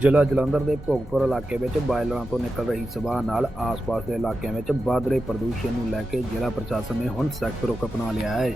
ਜ਼ਿਲ੍ਹਾ ਜਲੰਧਰ ਦੇ ਭੋਗਪੁਰ ਇਲਾਕੇ ਵਿੱਚ ਬਾਇਲਰਾਂ ਤੋਂ ਨਿਕਲ ਰਹੀ ਸਵਾਹ ਨਾਲ ਆਸ-ਪਾਸ ਦੇ ਇਲਾਕਿਆਂ ਵਿੱਚ ਵੱਧ ਰਹੇ ਪ੍ਰਦੂਸ਼ਣ ਨੂੰ ਲੈ ਕੇ ਜ਼ਿਲ੍ਹਾ ਪ੍ਰਸ਼ਾਸਨ ਨੇ ਹੁਣ ਸਖਤ ਰੁਖ ਅਪਣਾ ਲਿਆ ਹੈ।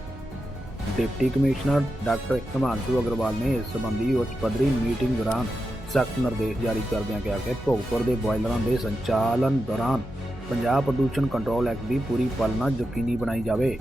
Deputy commissioner doctor Himanshu Agarwal ਨੇ ਇਸ ਸੰਬੰਧੀ ਉੱਚ ਪੱਧਰੀ ਮੀਟਿੰਗ ਦੌਰਾਨ ਸਖਤ ਨਿਰਦੇਸ਼ ਜਾਰੀ ਕਰਦਿਆਂ ਕਿਹਾ ਕਿ ਭੋਗਪੁਰ ਦੇ ਬਾਇਲਰਾਂ ਦੇ ਸੰਚਾਲਨ ਦੌਰਾਨ ਪੰਜਾਬ ਪ੍ਰਦੂਸ਼ਣ ਕੰਟਰੋਲ ਐਕਟ ਦੀ ਪੂਰੀ ਪਾਲਣਾ ਯਕੀਨੀ ਬਣਾਈ ਜਾਵੇ।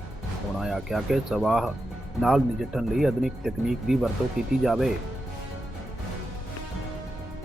ਉਹਨਾਂ ਆਖਿਆ ਕਿ ਸਵਾਹ ਨਾਲ ਨਜਿੱਠਣ ਲਈ ਆਧੁਨਿਕ ਤਕਨੀਕ ਦੀ ਵਰਤੋਂ ਕੀਤੀ ਜਾਵੇ।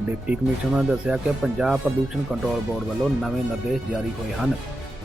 ਡਿਪਟੀ ਕਮਿਸ਼ਨਰ ਨੇ ਦੱਸਿਆ ਕਿ ਪੰਜਾਬ ਪ੍ਰਦੂਸ਼ਣ ਕੰਟਰੋਲ ਬੋਰਡ ਵੱਲੋਂ ਨਵੇਂ ਨਿਰਦੇਸ਼ ਜਾਰੀ ਹੋਏ ਹਨ।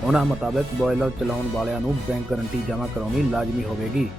ਉਹਨਾਂ ਮੁਤਾਬਕ ਬੋਇਲਰ ਚਲਾਉਣ ਵਾਲਿਆਂ ਨੂੰ ਬੈਂਕ ਗਾਰੰਟੀ ਜਮ੍ਹਾਂ ਕਰਾਉਣੀ ਲਾਜ਼ਮੀ ਹੋਵੇਗੀ।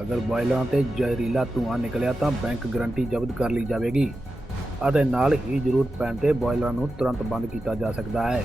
ਅਗਰ ਬੋਇਲਰਾਂ ਤੇ ਜ਼ਹਿਰੀਲਾ ਧੂੰਆਂ ਨਿਕਲਿਆ ਤਾਂ ਬੈਂਕ ਗਾਰੰਟੀ ਜ਼ਬਤ ਕਰ ਲਈ ਜਾਵੇਗੀ। ਅਤੇ ਨਾਲ ਹੀ ਜ਼ਰੂਰਤ ਪੈਣ ਤੇ ਬੋਇਲਰਾਂ ਨੂੰ ਤੁਰੰਤ ਬੰਦ ਕੀਤਾ ਜਾ ਸਕਦਾ ਹੈ।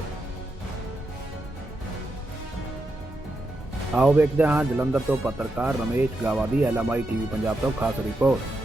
ਆਓ ਵੇਖਦੇ ਹਾਂ ਜਲੰਧਰ ਤੋਂ ਪੱਤਰਕਾਰ ਰਮੇਸ਼ ਗਾਵਾ ਦੀ ਐਲਐਮਆਈ ਟੀਵੀ ਪੰਜਾਬ ਤੋਂ ਖਾਸ ਰਿਪੋਰਟ।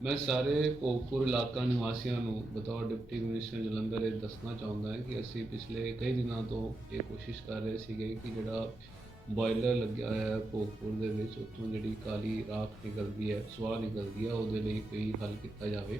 ਮੈਂ ਸਾਰੇ ਭੋਗਪੁਰ ਇਲਾਕਾ ਨਿਵਾਸੀਆਂ ਨੂੰ ਬਤੌਰ ਡਿਪਟੀ ਕਮਿਸ਼ਨਰ ਜਲੰਧਰ ਇਹ ਦੱਸਣਾ ਚਾਹੁੰਦਾ ਹਾਂ ਕਿ ਅਸੀਂ ਪਿਛਲੇ ਕਈ ਦਿਨਾਂ ਤੋਂ ਇਹ ਕੋਸ਼ਿਸ਼ ਕਰ ਰਹੇ ਸੀਗੇ ਕਿ ਜਿਹੜਾ ਬੋਇਲਰ ਲੱਗਿਆ ਹੋਇਆ ਹੈ ਭੋਗਪੁਰ ਦੇ ਵਿੱਚ, ਉੱਥੋਂ ਜਿਹੜੀ ਕਾਲੀ ਰਾਖ ਨਿਕਲਦੀ ਹੈ ਸਵਾਹ ਨਿਕਲਦੀ ਹੈ, ਉਹਦੇ ਲਈ ਕੋਈ ਹੱਲ ਕੀਤਾ ਜਾਵੇ।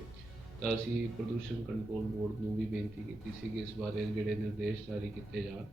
ਤਾਂ ਅਸੀਂ ਪ੍ਰਦੂਸ਼ਣ ਕੰਟਰੋਲ ਬੋਰਡ ਨੂੰ ਵੀ ਬੇਨਤੀ ਕੀਤੀ ਸੀ ਕਿ ਇਸ ਬਾਰੇ ਜਿਹੜੇ ਨਿਰਦੇਸ਼ ਜਾਰੀ ਕੀਤੇ ਜਾਣ।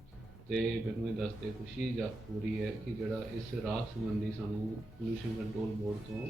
ਤੇ ਮੈਨੂੰ ਇਹ ਦੱਸਦੇ ਖੁਸ਼ੀ ਜਾ ਹੋ ਰਹੀ ਹੈ ਕਿ ਜਿਹੜਾ ਇਸ ਰਾਖ ਸੰਬੰਧੀ ਸਾਨੂੰ ਪੋਲੂਸ਼ਨ ਕੰਟਰੋਲ ਬੋਰਡ ਤੋਂ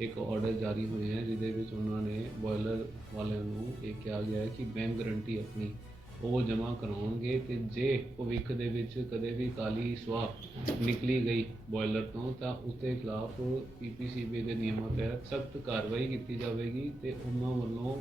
ਇੱਕ ਆਰਡਰ ਜਾਰੀ ਹੋਏ ਹੈ, ਜਿਹਦੇ ਵਿੱਚ ਉਹਨਾਂ ਨੇ ਬੋਇਲਰ ਵਾਲਿਆਂ ਨੂੰ ਇਹ ਕਿਹਾ ਗਿਆ ਹੈ ਕਿ ਬੈਂਕ ਗਰੰਟੀ ਆਪਣੀ ਉਹ ਜਮ੍ਹਾਂ ਕਰਾਉਣਗੇ ਤੇ ਜੇ ਭਵਿੱਖ ਦੇ ਵਿੱਚ ਕਦੇ ਵੀ ਕਾਲੀ ਸਵਾਹ ਨਿਕਲੀ ਗਈ ਬੋਇਲਰ ਤੋਂ, ਤਾਂ ਉਸਦੇ ਖਿਲਾਫ ਪੀਪੀਸੀਬੀ ਦੇ ਨਿਯਮਾਂ ਤਹਿਤ ਸਖਤ ਕਾਰਵਾਈ ਕੀਤੀ ਜਾਵੇਗੀ ਤੇ ਉਹਨਾਂ ਵੱਲੋਂ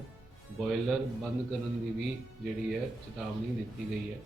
ਬੋਇਲਰ ਬੰਦ ਕਰਨ ਦੀ ਵੀ ਜਿਹੜੀ ਹੈ ਚੇਤਾਵਨੀ ਦਿੱਤੀ ਗਈ ਹੈ।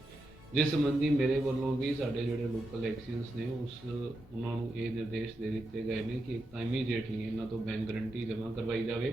ਜਿਸ ਸੰਬੰਧੀ ਮੇਰੇ ਵੱਲੋਂ ਵੀ ਸਾਡੇ ਜਿਹੜੇ ਲੋਕਲ ਐਕਸ਼ਨਸ ਨੇ, ਉਸ ਉਹਨਾਂ ਨੂੰ ਇਹ ਨਿਰਦੇਸ਼ ਦੇ ਦਿੱਤੇ ਗਏ ਨੇ ਕਿ ਇੱਕ ਤਾਂ ਇਮੀਡੀਏਟਲੀ ਇਹਨਾਂ ਤੋਂ ਬੈਂਕ ਗਰੰਟੀ ਜਮ੍ਹਾਂ ਕਰਵਾਈ ਜਾਵੇ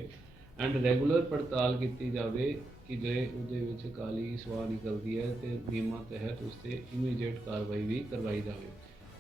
ਐਂਡ ਰੈਗੂਲਰ ਪੜਤਾਲ ਕੀਤੀ ਜਾਵੇ ਕਿ ਜੇ ਉਹਦੇ ਵਿੱਚ ਕਾਲੀ ਸਵਾਹ ਨਿਕਲਦੀ ਹੈ ਤੇ ਨਿਯਮਾਂ ਤਹਿਤ ਉਸ ਤੇ ਇਮੀਡੀਏਟ ਕਾਰਵਾਈ ਵੀ ਕਰਵਾਈ ਜਾਵੇ।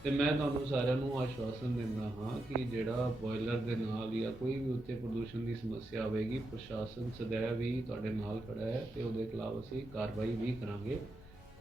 ਤੇ ਮੈਂ ਤੁਹਾਨੂੰ ਸਾਰਿਆਂ ਨੂੰ ਆਸ਼ਵਾਸਨ ਦਿੰਦਾ ਹਾਂ ਕਿ ਜਿਹੜਾ ਬੋਇਲਰ ਦੇ ਨਾਲ ਜਾਂ ਕੋਈ ਵੀ ਉੱਤੇ ਪ੍ਰਦੂਸ਼ਣ ਦੀ ਸਮੱਸਿਆ ਆਵੇਗੀ, ਪ੍ਰਸ਼ਾਸਨ ਸदैव ਵੀ ਤੁਹਾਡੇ ਨਾਲ ਖੜਾ ਹੈ ਤੇ ਉਹਦੇ ਖਿਲਾਫ ਅਸੀਂ ਕਾਰਵਾਈ ਵੀ ਕਰਾਂਗੇ।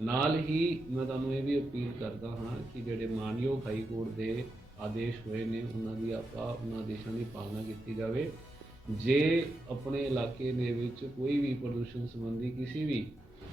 ਨਾਲ ਹੀ ਮੈਂ ਤੁਹਾਨੂੰ ਇਹ ਵੀ ਅਪੀਲ ਕਰਦਾ ਹਾਂ ਕਿ ਜਿਹੜੇ ਮਾਨਯੋਗ ਹਾਈ ਕੋਰਟ ਦੇ ਆਦੇਸ਼ ਹੋਏ ਨੇ, ਉਹਨਾਂ ਦੀ ਆਪਾਂ ਉਹਨਾਂ ਆਦੇਸ਼ਾਂ ਦੀ ਪਾਲਣਾ ਕੀਤੀ ਜਾਵੇ। ਜੇ ਆਪਣੇ ਇਲਾਕੇ ਦੇ ਵਿੱਚ ਕੋਈ ਵੀ ਪ੍ਰਦੂਸ਼ਣ ਸੰਬੰਧੀ ਕਿਸੇ ਵੀ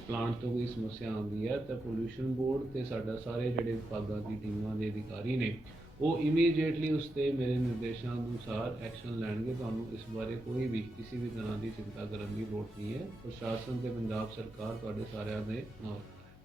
ਪਲਾਂਟ ਤੋਂ ਕੋਈ ਸਮੱਸਿਆ ਆਉਂਦੀ ਹੈ, ਤਾਂ ਪੋਲੂਸ਼ਨ ਬੋਰਡ ਤੇ ਸਾਡਾ ਸਾਰੇ ਜਿਹੜੇ ਵਿਭਾਗਾਂ ਦੀ ਟੀਮਾਂ ਦੇ ਅਧਿਕਾਰੀ ਨੇ, ਉਹ ਇਮੀਡੀਏਟਲੀ ਉਸ ਤੇ ਮੇਰੇ ਨਿਰਦੇਸ਼ਾਂ ਅਨੁਸਾਰ ਐਕਸ਼ਨ ਲੈਣਗੇ। ਤੁਹਾਨੂੰ ਇਸ ਬਾਰੇ ਕੋਈ ਵੀ ਕਿਸੇ ਵੀ ਤਰ੍ਹਾਂ ਦੀ ਚਿੰਤਾ ਕਰਨ ਦੀ ਲੋੜ ਨਹੀਂ ਹੈ। ਪ੍ਰਸ਼ਾਸਨ ਤੇ ਪੰਜਾਬ ਸਰਕਾਰ ਤੁਹਾਡੇ ਸਾਰਿਆਂ ਦੇ ਨਾਲ।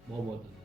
默默的？